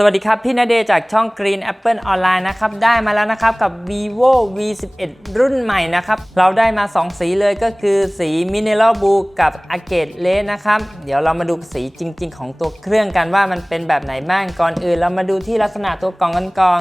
สวัสดีครับ พี่นาเดชน์จากช่อง Green Apple Online นะครับ ได้มาแล้วนะครับกับ vivo v 1 1 รุ่นใหม่นะครับ เราได้มา 2 สีเลยก็คือสี Mineral Blue กับ Agate Red นะครับ เดี๋ยวเรามาดูสีจริง ๆ ของตัวเครื่องกันว่ามันเป็นแบบไหนบ้างก่อนอื่น เรามาดูที่ลักษณะตัวกล่องกันก่อน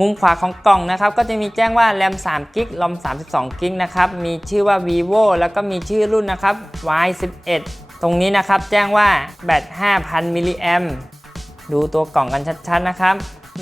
มุมขวาของกล่องนะครับ ก็จะมีแจ้งว่าแรม3กิกลอม32กิกนะครับ มีชื่อว่า vivo แล้วก็มีชื่อรุ่นนะครับ y 1 1 ตรงนี้นะครับแจ้งว่าแบต 5,000มิลลิแอม ดูตัวกล่องกันชัดๆนะครับ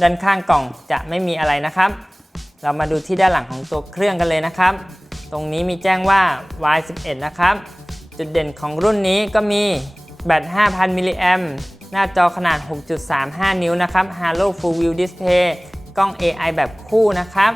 ด้านข้างกล่องจะไม่มีอะไรนะครับ เรามาดูที่ด้านหลังของตัวเครื่องกันเลยนะครับ ตรงนี้มีแจ้งว่า y 1 1 นะครับ จุดเด่นของรุ่นนี้ก็มีแบต 5,000 มิลลิแอมหน้าจอขนาด 6.35 นิ้วนะครับ Halo Full View Display กล้อง AI แบบคู่นะครับ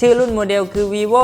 ชื่อรุ่นโมเดลคือ vivo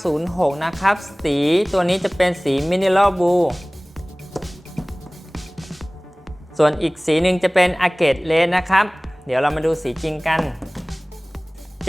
1906 นะครับ สีตัวนี้จะเป็นสี mineral blue ส่วนอีกสีหนึ่งจะเป็น agate red นะครับ เดี๋ยวเรามาดูสีจริงกัน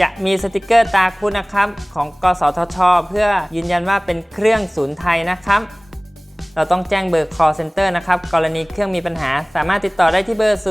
จะมีสติกเกอร์ตาคู่นะครับ ของกสทช เพื่อยืนยันว่าเป็นเครื่องศูนย์ไทยนะครับ เราต้องแจ้งเบอร์ call center นะครับ กรณีเครื่องมีปัญหาสามารถติดต่อได้ที่เบอร์ 02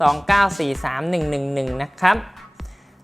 2943 111 นะครับ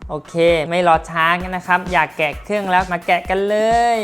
โอเค ไม่รอช้ากันนะครับ อยากแกะเครื่องแล้วมาแกะกันเลย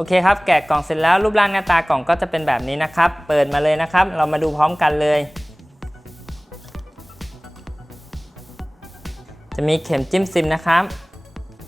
โอเคครับแกะกล่องเสร็จแล้วรูปร่างหน้าตากล่องก็จะเป็นแบบนี้นะครับ เปิดมาเลยนะครับ เรามาดูพร้อมกันเลย จะมีเข็มจิ้มซิมนะครับ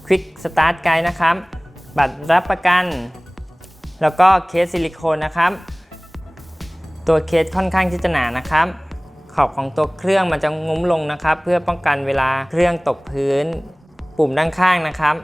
Quick Start Guide นะครับ บัตรรับประกัน แล้วก็เคสซิลิโคนนะครับ ตัวเคสค่อนข้างที่จะหนานะครับ ขอบของตัวเครื่องมันจะงุ้มลงนะครับ เพื่อป้องกันเวลาเครื่องตกพื้น ปุ่มด้านข้างนะครับ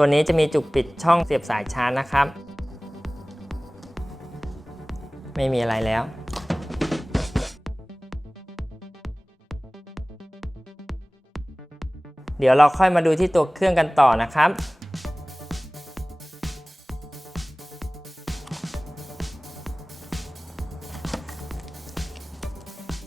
ตัวนี้จะมีจุกปิดช่องเสียบสายชาร์จนะครับ ไม่มีอะไรแล้วเดี๋ยวเราค่อยมาดูที่ตัวเครื่องกันต่อนะครับ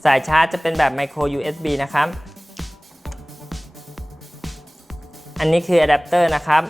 สายชาร์จจะเป็นแบบ micro USB นะครับ อันนี้คืออะแดปเตอร์นะครับ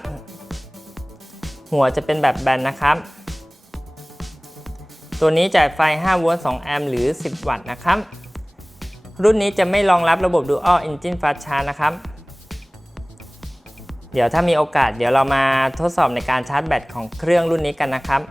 หัวจะเป็นแบบแบนนะครับ ตัวนี้จ่ายไฟ 5 โวลต์ 2 แอมป์หรือ 10 วัตต์นะครับ รุ่นนี้จะไม่รองรับระบบ Dual Engine Fast Charge นะครับ เดี๋ยวถ้ามีโอกาสเดี๋ยวเรามาทดสอบในการชาร์จแบตของเครื่องรุ่นนี้กันนะครับ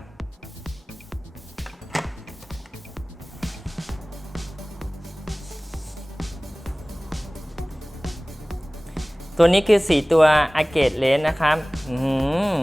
ตัวนี้คือสีตัว a g a t e Lens นะครับอือหือ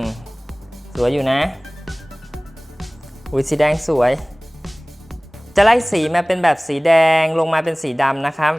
สวยอยู่นะอุ้ยสีแดงสวย จะไล่สีมาเป็นแบบสีแดงลงมาเป็นสีดำนะครับ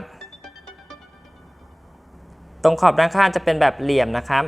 ตรงขอบด้านข้างจะเป็นแบบเหลี่ยมนะครับ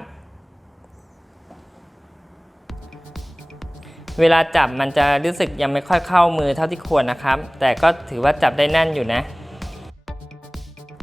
เวลาจับมันจะรู้สึกยังไม่ค่อยเข้ามือเท่าที่ควรนะครับ แต่ก็ถือว่าจับได้แน่นอยู่นะ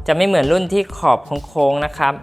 จะไม่เหมือนรุ่นที่ขอบโค้งๆนะครับ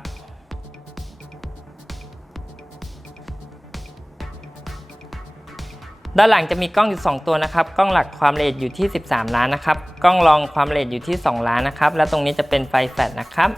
ด้านหลังจะมีกล้องอยู่ 2 ตัวนะครับ กล้องหลักความละเอียดอยู่ที่ 13 ล้านนะครับ กล้องรองความละเอียดอยู่ที่ 2 ล้านนะครับ และตรงนี้จะเป็นไฟแฟลชนะครับ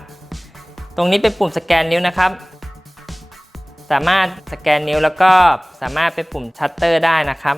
ตรงนี้เป็นปุ่มสแกนนิ้วนะครับ สามารถสแกนนิ้วแล้วก็สามารถเป็นปุ่มชัตเตอร์ได้นะครับ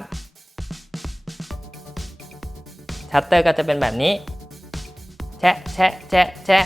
ชัตเตอร์ก็จะเป็นแบบนี้ แชะแชะแชะแชะ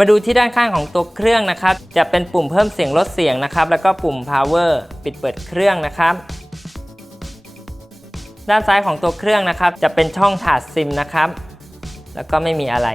มาดูที่ด้านข้างของตัวเครื่องนะครับ จะเป็นปุ่มเพิ่มเสียงลดเสียงนะครับ แล้วก็ปุ่ม power ปิดเปิดเครื่องนะครับ ด้านซ้ายของตัวเครื่องนะครับ จะเป็นช่องถาดซิมนะครับ แล้วก็ไม่มีอะไร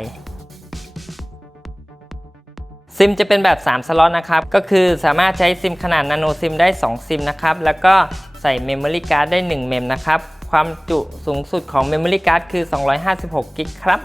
ซิมจะเป็นแบบ 3 สล็อตนะครับ ก็คือสามารถใช้ซิมขนาดนาโนซิมได้ 2 ซิมนะครับ แล้วก็ใส่เมมโมรี่การ์ดได้ 1 เมมนะครับ ความจุสูงสุดของเมมโมรี่การ์ดคือ 256 กิกครับ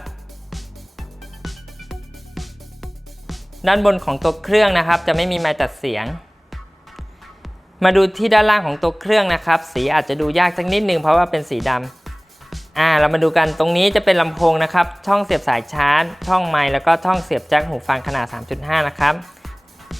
ด้านบนของตัวเครื่องนะครับ จะไม่มีไมค์ตัดเสียง มาดูที่ด้านล่างของตัวเครื่องนะครับ สีอาจจะดูยากสักนิดนึงเพราะว่าเป็นสีดำอ่าเรามาดูกันตรงนี้จะเป็นลำโพงนะครับ ช่องเสียบสายชาร์จ ช่องไมค์แล้วก็ช่องเสียบแจ็คหูฟังขนาด 3.5 นะครับ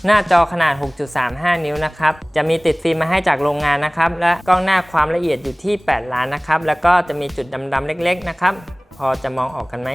หน้าจอขนาด 6.35 นิ้วนะครับ จะมีติดฟิล์มมาให้จากโรงงานนะครับ และกล้องหน้าความละเอียดอยู่ที่ 8 ล้านนะครับ แล้วก็จะมีจุดดำๆเล็ก ๆ นะครับ พอจะมองออกกันไหม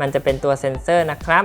มันจะเป็นตัวเซ็นเซอร์นะครับ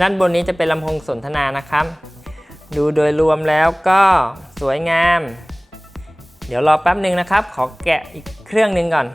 ด้านบนนี้จะเป็นลำโพงสนทนานะครับ ดูโดยรวมแล้วก็สวยงาม เดี๋ยวรอแป๊บหนึ่งนะครับ ขอแกะอีกเครื่องหนึ่งก่อน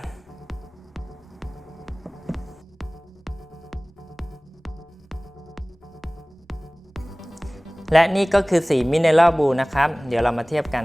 และนี่ก็คือสี Mineral Blue นะครับ เดี๋ยวเรามาเทียบกัน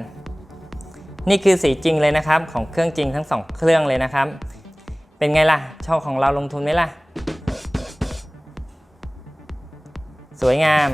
นี่คือสีจริงเลยนะครับ ของเครื่องจริงทั้งสองเครื่องเลยนะครับ เป็นไงล่ะ ช่องของเราลงทุนไหมล่ะ สวยงาม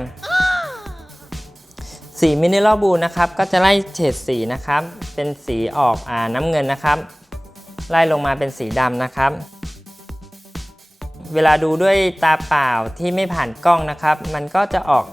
สี Mineral Blue นะครับ ก็จะไล่เฉดสีนะครับ เป็นสีออกอาน้ำเงินนะครับ ไล่ลงมาเป็นสีดำนะครับ เวลาดูด้วยตาเปล่าที่ไม่ผ่านกล้องนะครับ มันก็จะออก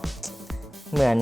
เหมือน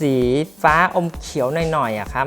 สีฟ้าอมเขียวหน่อยๆอะครับ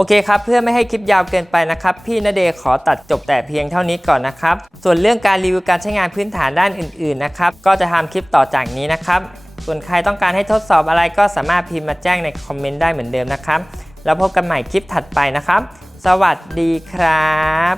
โอเคครับ เพื่อไม่ให้คลิปยาวเกินไปนะครับ พี่ณเดชน์ขอตัดจบแต่เพียงเท่านี้ก่อนนะครับ ส่วนเรื่องการรีวิวการใช้งานพื้นฐานด้านอื่นๆนะครับก็จะทำคลิปต่อจากนี้นะครับส่วนใครต้องการให้ทดสอบอะไรก็สามารถพิมพ์มาแจ้งในคอมเมนต์ได้เหมือนเดิมนะครับแล้วพบกันใหม่คลิปถัดไปนะครับ สวัสดีครับ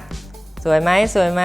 สวยไหมสวยไหม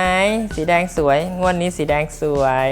สีแดงสวย งวดนี้สีแดงสวย